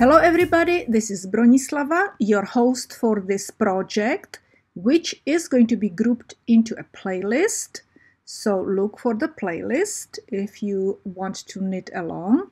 Hello everybody, this is Bronislava, your host for this project, which is going to be grouped into a playlist. So look for the playlist if you want to knit along.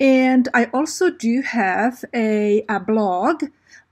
And I also do have a, a blog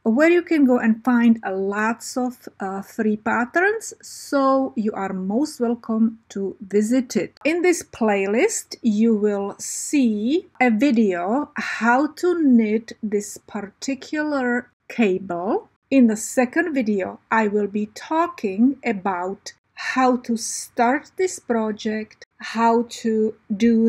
where you can go and find lots of uh, free patterns so you are most welcome to visit it. In this playlist you will see a video how to knit this particular cable. In the second video i will be talking about how to start this project how to do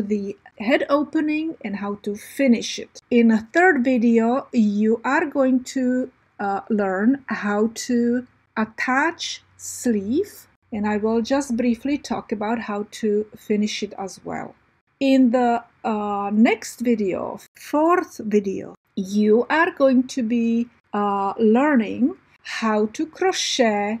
the head opening and how to finish it. In a third video, you are going to uh, learn how to attach sleeve and I will just briefly talk about how to finish it as well. In the uh, next video, fourth video, you are going to be uh, learning how to crochet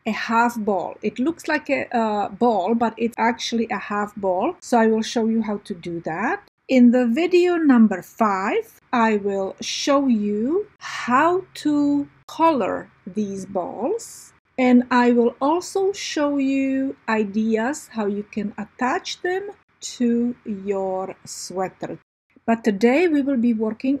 a half ball. It looks like a, a ball, but it's actually a half ball. So I will show you how to do that. In the video number five, I will show you how to color these balls. And I will also show you ideas how you can attach them to your sweater. But today we will be working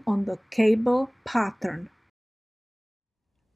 on the cable pattern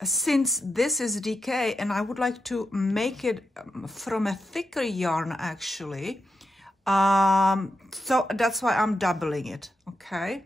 since this is DK and I would like to make it um, from a thicker yarn actually, um, so that's why I'm doubling it, okay?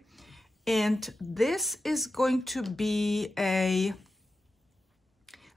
And this is going to be a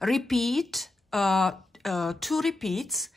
repeat, uh, uh, two repeats,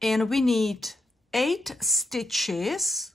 and we need eight stitches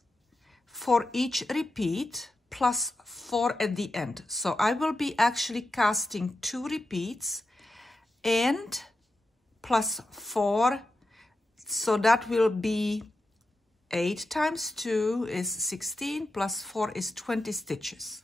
for each repeat plus 4 at the end. So I will be actually casting two repeats and plus 4. So that will be 8 times 2 is 16 plus 4 is 20 stitches.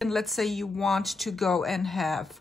And let's say you want to go and have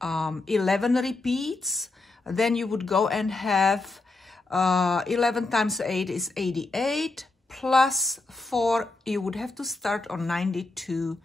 um, 11 repeats, then you would go and have uh, 11 times 8 is 88 plus 4, you would have to start on 92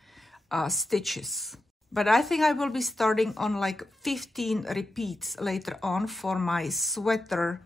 uh, stitches. But I think I will be starting on like 15 repeats later on for my sweater.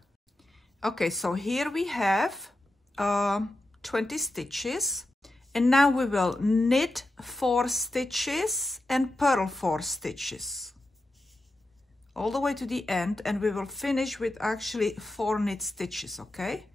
Okay, so here we have uh, 20 stitches. And now we will knit 4 stitches and purl 4 stitches. All the way to the end and we will finish with actually 4 knit stitches, okay?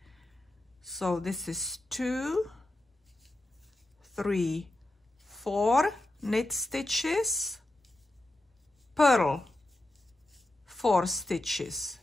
So this is two, three, four knit stitches, purl, four stitches.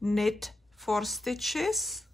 Knit four stitches,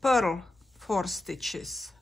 purl four stitches.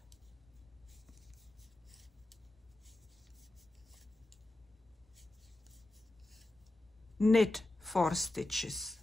Knit four stitches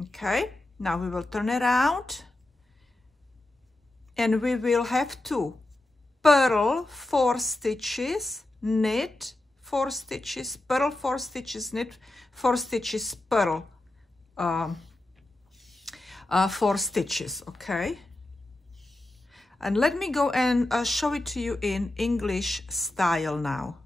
okay now we will turn around and we will have to purl four stitches knit four stitches purl four stitches knit four stitches purl um, uh, four stitches okay and let me go and uh, show it to you in English style now.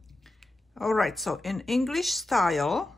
All right, so in English style,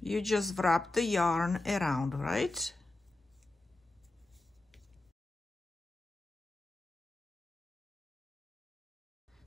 you just wrap the yarn around, right?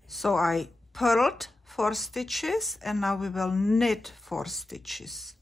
So I purled four stitches and now we will knit four stitches.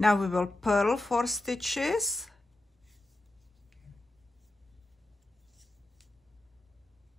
Now we will purl four stitches.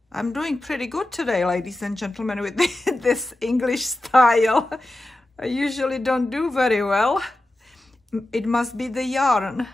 I'm doing pretty good today, ladies and gentlemen, with this English style. I usually don't do very well. It must be the yarn.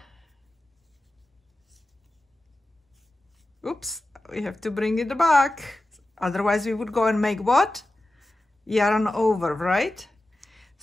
Oops, we have to bring it back. Otherwise we would go and make what? Yarn over, right?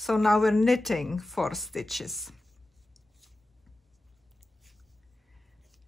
So now we're knitting four stitches.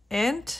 And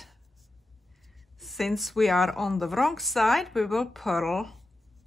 since we are on the wrong side, we will purl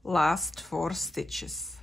last four stitches.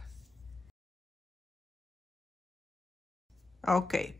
Okay,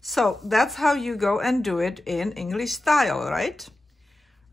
so that's how you go and do it in English style, right?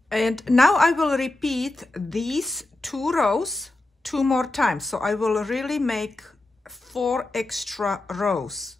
And now I will repeat these two rows two more times. So I will really make four extra rows.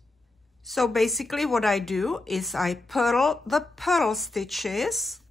So basically what I do is I purl the purl stitches.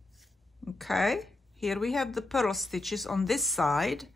Okay, here we have the purl stitches on this side.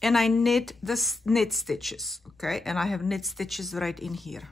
And I knit the knit stitches. Okay, and I have knit stitches right in here.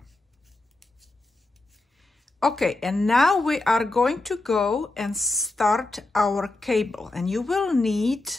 Okay, and now we are going to go and start our cable and you will need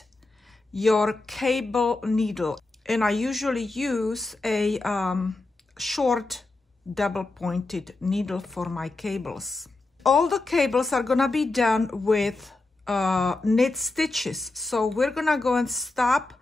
your cable needle and I usually use a um, short double pointed needle for my cables. All the cables are gonna be done with uh, knit stitches. So we're gonna go and stop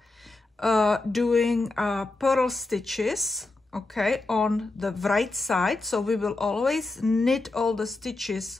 uh, doing uh, purl stitches okay on the right side. So we will always knit all the stitches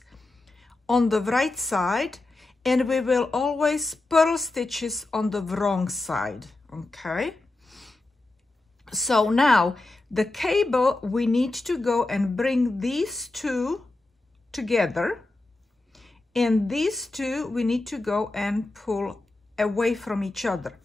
on the right side and we will always purl stitches on the wrong side okay so now the cable we need to go and bring these two together. And these two we need to go and pull away from each other.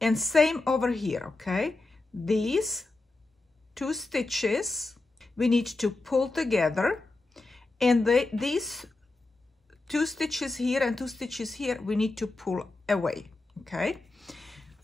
And same over here okay? These two stitches we need to pull together. And the, these two stitches here and two stitches here we need to pull away okay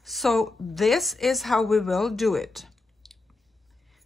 so this is how we will do it.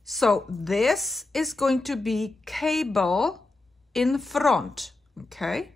So this is going to be cable in front okay?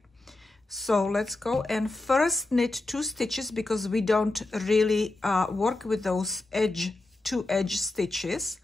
So let's go and first knit two stitches because we don't really uh, work with those edge two edge stitches.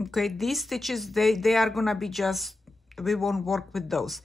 Okay these stitches they they are gonna be just we won't work with those.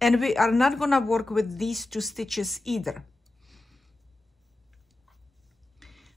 And we are not gonna work with these two stitches either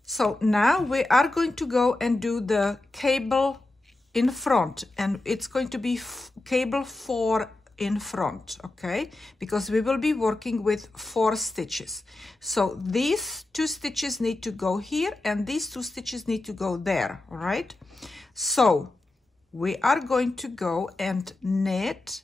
so now we are going to go and do the cable in front and it's going to be cable four in front okay? Because we will be working with four stitches. So these two stitches need to go here and these two stitches need to go there all right? So we are going to go and knit.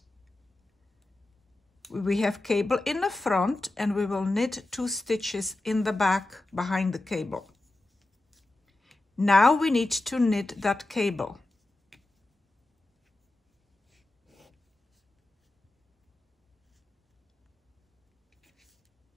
We have cable in the front and we will knit two stitches in the back behind the cable now we need to knit that cable.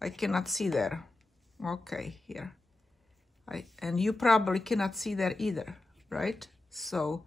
I cannot see there. Okay here. I and you probably cannot see there either right? So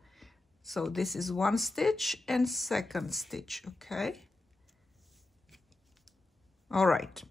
so this is one stitch and second stitch okay? All right.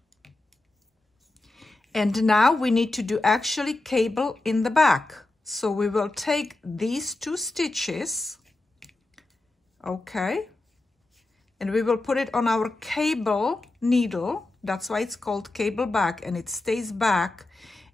And now we need to do actually cable in the back so we will take these two stitches okay and we will put it on our cable needle that's why it's called cable back and it stays back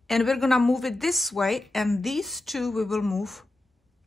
and we're gonna move it this way and these two we will move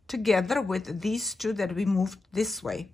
together with these two that we moved this way.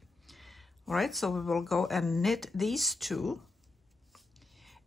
All right, so we will go and knit these two.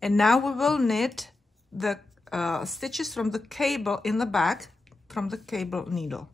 And now we will knit the uh, stitches from the cable in the back from the cable needle.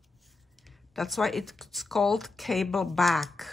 That's why it's called cable back.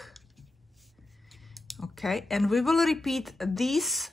Okay, and we will repeat these,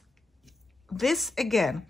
this again.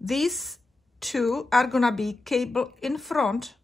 These two are gonna be cable in front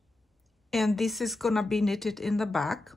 and this is gonna be knitted in the back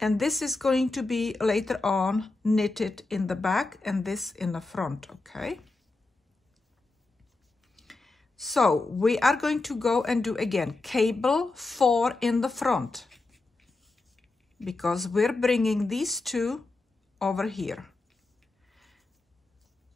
and this is going to be later on knitted in the back and this in the front okay so we are going to go and do again cable four in the front. Because we're bringing these two over here.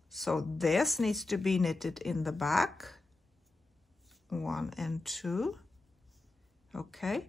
So this needs to be knitted in the back. One and two. Okay.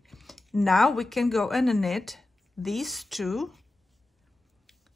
Now we can go and knit these two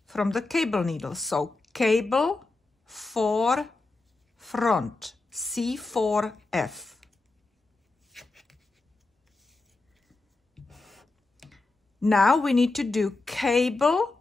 from the cable needle. So cable four front C4F now we need to do cable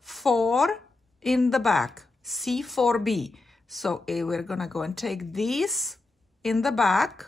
4 in the back, C4B. So uh, we're gonna go and take these in the back,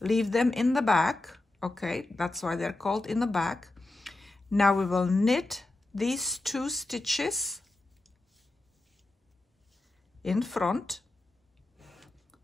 leave them in the back. Okay, that's why they're called in the back. Now we will knit these two stitches in front.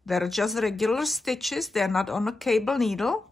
They're just regular stitches. They're not on a cable needle.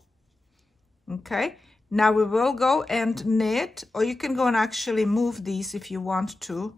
Okay. Now we will go and knit, or you can go and actually move these if you want to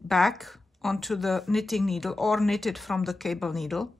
back onto the knitting needle or knit it from the cable needle.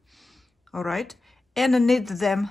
All right. And knit them.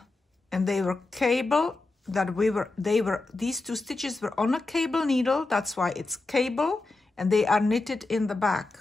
And they were cable that we were, they were, these two stitches were on a cable needle. That's why it's cable and they are knitted in the back.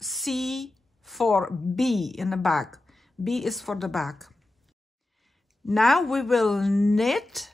C for B in the back. B is for the back. Now we will knit.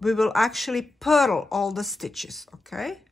We will actually purl all the stitches, okay?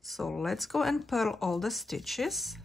So let's go and purl all the stitches.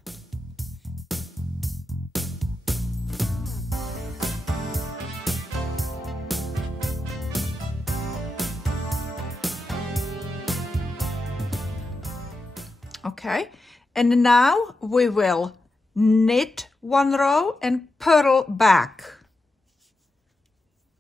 Okay, and now we will knit one row and purl back.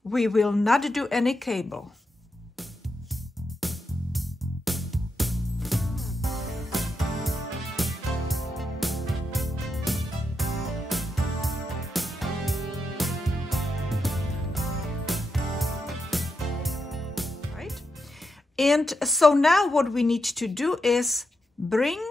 We will not do any cable. Right? And so now what we need to do is bring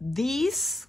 these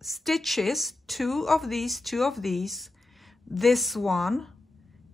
stitches, two of these, two of these, this one,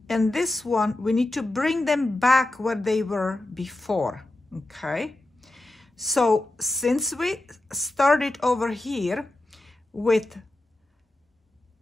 and this one, we need to bring them back where they were before, okay? So since we started over here with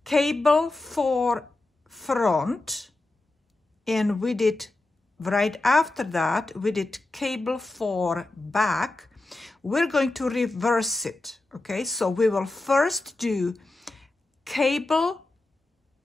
cable four front, and we did right after that, we did cable four back, we're going to reverse it, okay? So we will first do cable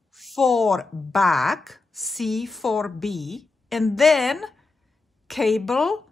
four back, C4B, and then cable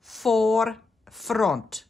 four front,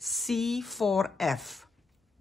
C4F.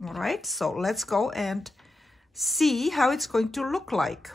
All right, so let's go and see how it's going to look like.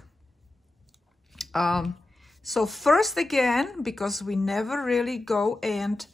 Um, so first again, because we never really go and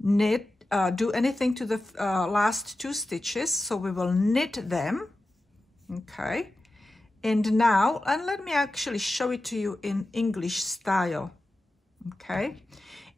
knit, uh, do anything to the uh, last two stitches, so we will knit them, okay? And now, and let me actually show it to you in English style, okay?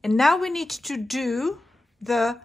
And now we need to do the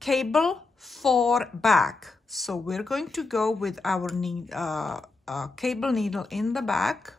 cable four back. So we're going to go with our need, uh, uh, cable needle in the back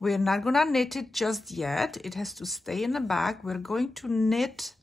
we're not gonna knit it just yet. It has to stay in the back. We're going to knit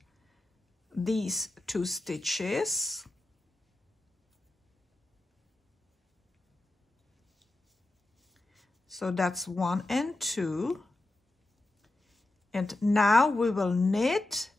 these two stitches. So that's one and two. And now we will knit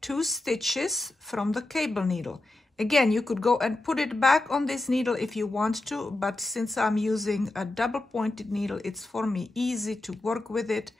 two stitches from the cable needle. Again, you could go and put it back on this needle if you want to, but since I'm using a double pointed needle, it's for me easy to work with it.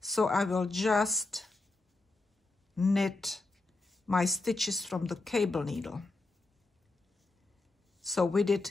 So I will just knit my stitches from the cable needle. So we did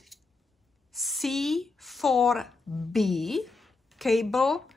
C4B, cable,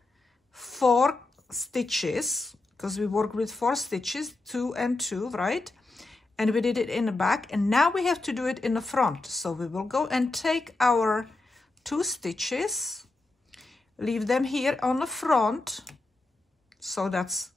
four stitches, because we work with four stitches, two and two, right? And we did it in the back and now we have to do it in the front. So we will go and take our two stitches leave them here on the front. So that's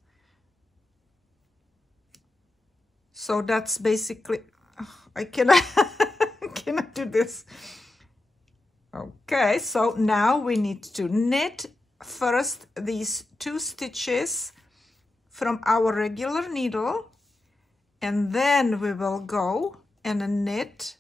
so that's basically I cannot cannot do this. Okay so now we need to knit first these two stitches from our regular needle and then we will go and knit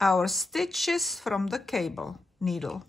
our stitches from the cable needle.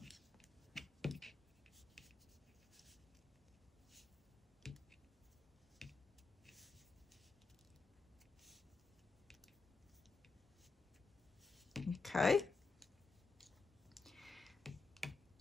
Okay.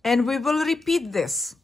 and we will repeat this.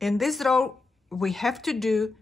In this row, we have to do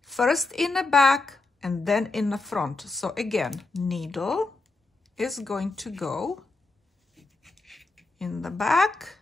first in the back and then in the front. So again, needle is going to go in the back.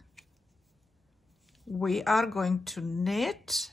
We are going to knit.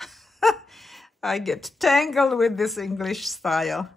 I get tangled with this English style.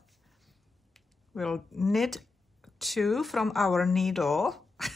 We'll knit two from our needle.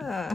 uh,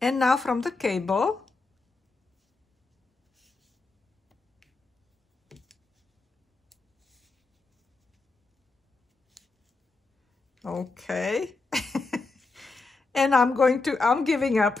and now from the cable, Okay. and I'm going to, I'm giving up.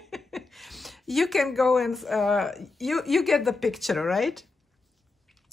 you can go and, uh, you, you get the picture, right?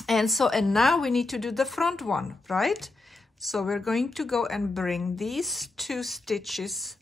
And so, and now we need to do the front one, right? So we're going to go and bring these two stitches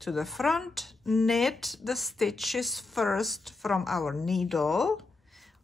to the front, knit the stitches first from our needle,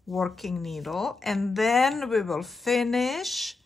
working needle, and then we will finish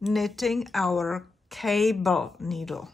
knitting our cable needle.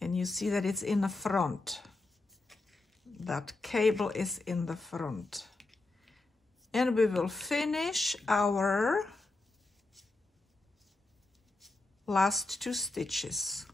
And you see that it's in the front. That cable is in the front. And we will finish our last two stitches.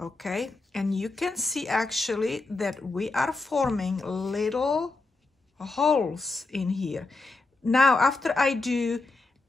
Okay, and you can see actually that we are forming little holes in here. Now, after I do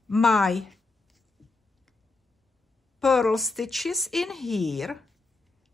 my purl stitches in here,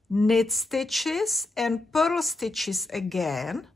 knit stitches and purl stitches again.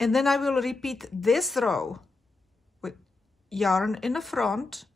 And then I will repeat this row with yarn in the front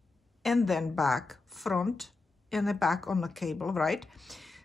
and then back, front and the back on the cable, right?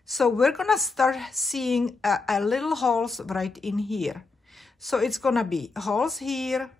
So we're gonna start seeing a, a little holes right in here. So it's gonna be holes here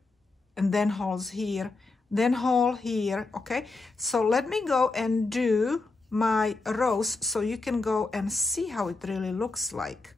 and then holes here, then hole here, okay? So let me go and do my rows so you can go and see how it really looks like.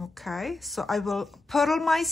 Okay, so I will purl my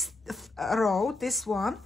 row, this one,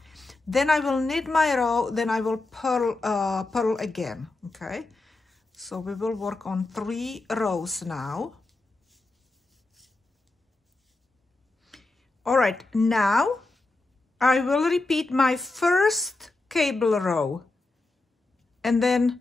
then I will knit my row, then I will purl, uh, purl again, okay? So we will work on three rows now. All right, now I will repeat my first cable row and then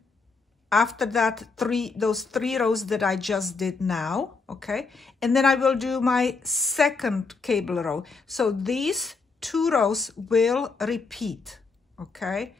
after that three those three rows that I just did now okay? And then I will do my second cable row. So these two rows will repeat okay?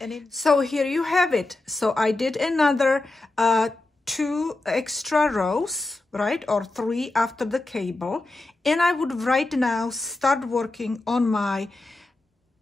And it, so here you have it. So I did another uh, two extra rows right? Or three after the cable. And I would right now start working on my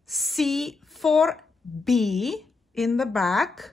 C4B in the back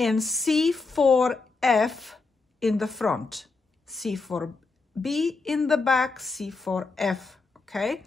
and C4F in the front, C4B in the back, C4F, okay?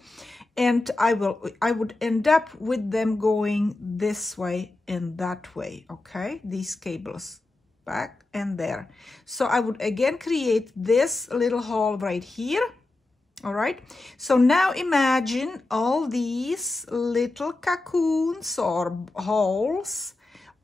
And I will, I would end up with them going this way and that way, okay? These cables back and there. So I would again create this little hole right here, all right? So now imagine all these little cocoons or holes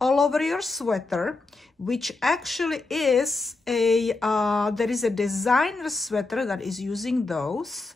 all over your sweater, which actually is a, uh, there is a designer sweater that is using those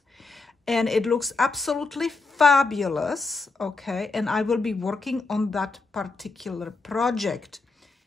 and it looks absolutely fabulous, okay? And I will be working on that particular project.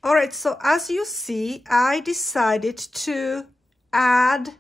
All right, so as you see, I decided to add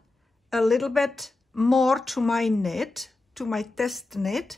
a little bit more to my knit, to my test knit,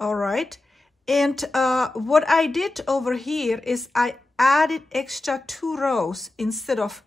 all right? And uh, what I did over here is I added extra two rows instead of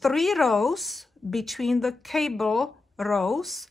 three rows between the cable rows.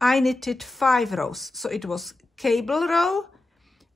I knitted five rows. So it was cable row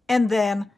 and then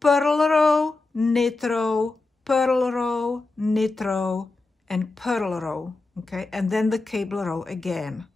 purl row, knit row, purl row, knit row, and purl row. Okay, and then the cable row again.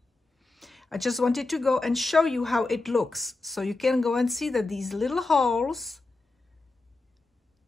I just wanted to go and show you how it looks. So you can go and see that these little holes,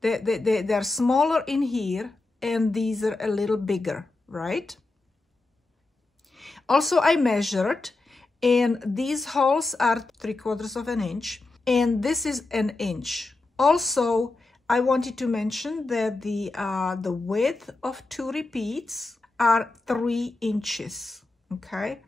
they, they, they, they're smaller in here and these are a little bigger, right? Also, I measured and these holes are three quarters of an inch and this is an inch. Also, I wanted to mention that the, uh, the width of two repeats are three inches. Okay,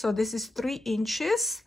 so this is three inches.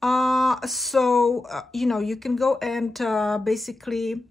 Uh, so, uh, you know, you can go and uh, basically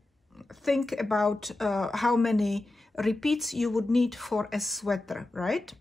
think about uh, how many repeats you would need for a sweater, right?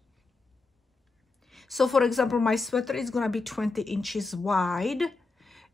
So for example, my sweater is going to be 20 inches wide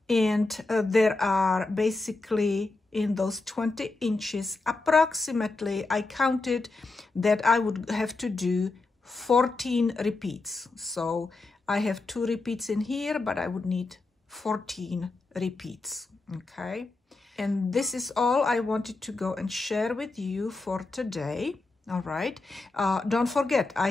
and uh, there are basically in those 20 inches approximately I counted that I would have to do 14 repeats so I have two repeats in here but I would need 14 repeats okay? And this is all I wanted to go and share with you for today all right? Uh, don't forget i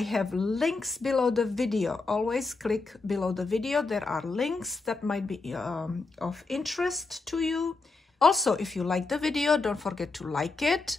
have links below the video. Always click below the video. There are links that might be um, of interest to you. Also if you like the video don't forget to like it.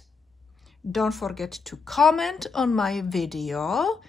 Don't forget to comment on my video.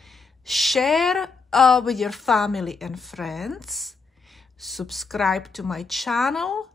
Share uh, with your family and friends. Subscribe to my channel.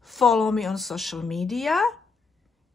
Follow me on social media.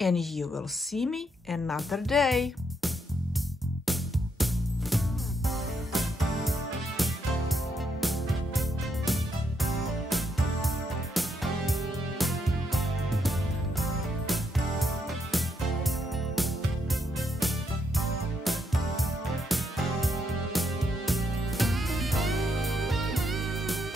And you will see me another day.